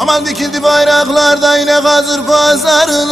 Aman dikildi bayraklarda yine hazır pazarlık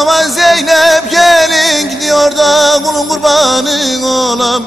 Aman Zeynep gelin gidiyor da kulun kurbanın olam.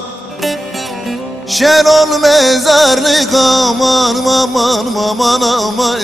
Şen ol mezarlık aman aman aman aman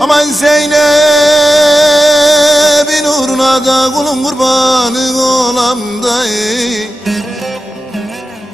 Aman. Zeynep'in uğruna da kulun kurbanı olam da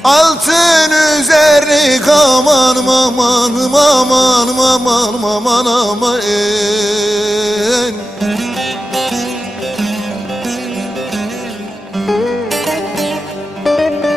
Altın üzerlik aman aman aman aman aman aman.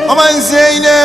Aman Zeynep'im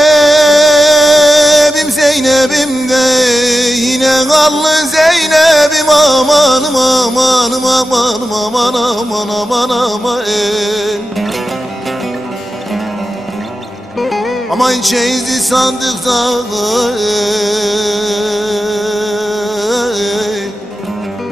Zeynep'im de yine kallı Zeynep'im aman aman aman aman aman aman aman Aman çeyizli sandıkta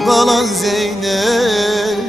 kalan Zeynep.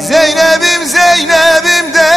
Zeynep'im Zeynep'im de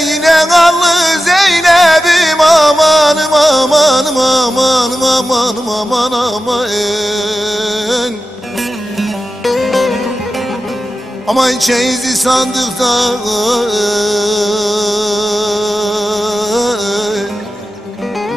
yine kallı Zeynep'im amanım amanım amanım amanım aman aman Aman çeyizli sandıkta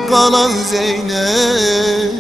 kalan Zeynep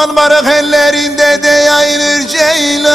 Aman barak ellerinde de yayılır ceylan.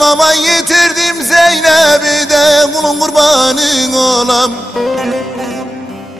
Aman yitirdim Zeynep'i de kulun kurbanın olam.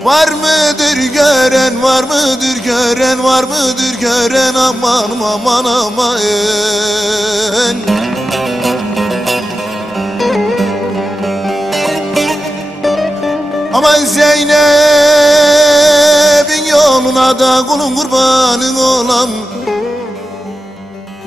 Var mıdır gören, var mıdır gören, var mıdır gören aman aman aman. Aman Zeynep'in yoluna da kulun kurbanın olam.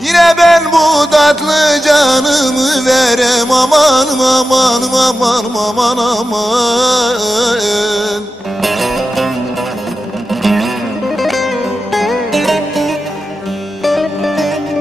Yine ben bu tatlı canımı verem. Aman aman aman aman aman.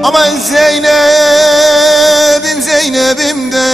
Aman Zeynep'im Zeynep'im de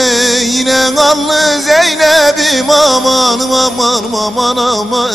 yine kallı Zeynep'im. Aman aman aman aman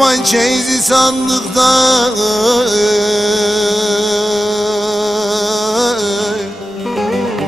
Aman çeyizi sandıkta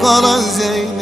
kalan Zeynep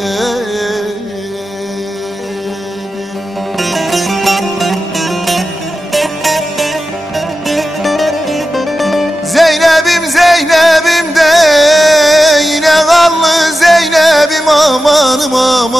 Zeynep'im Zeynep'im de yine kallı Zeynep'im amanım amanım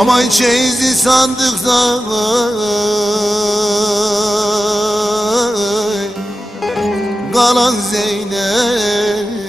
Aman çeyizli sandıkta kalan Zeynep